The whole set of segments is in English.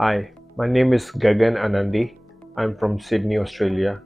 Hi, my name is Gagan Anandi. I'm from Sydney, Australia.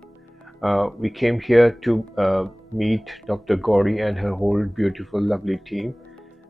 Uh, we came here to uh, meet Dr. Gauri and her whole beautiful, lovely team,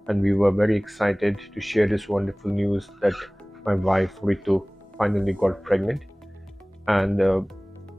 and we were very excited to share this wonderful news that my wife Ritu finally got pregnant. And uh,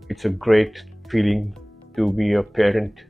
it's a great feeling to be a parent,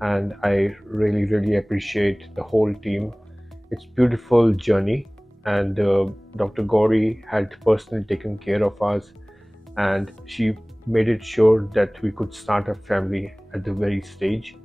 and I really, really appreciate the whole team. It's beautiful journey and uh, Dr. Gauri had personally taken care of us, and she made it sure that we could start a family at the very stage,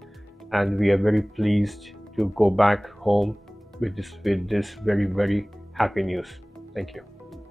and we are very pleased to go back home with this with this very very happy news. Thank you.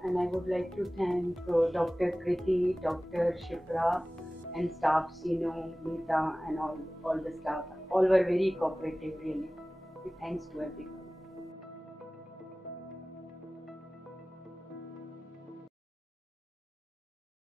And I would like to thank uh, Dr. Kriti, Dr. Shipra, and staff, Sino, Meeta, and all, all the staff. All were very cooperative, really. Thanks to everyone.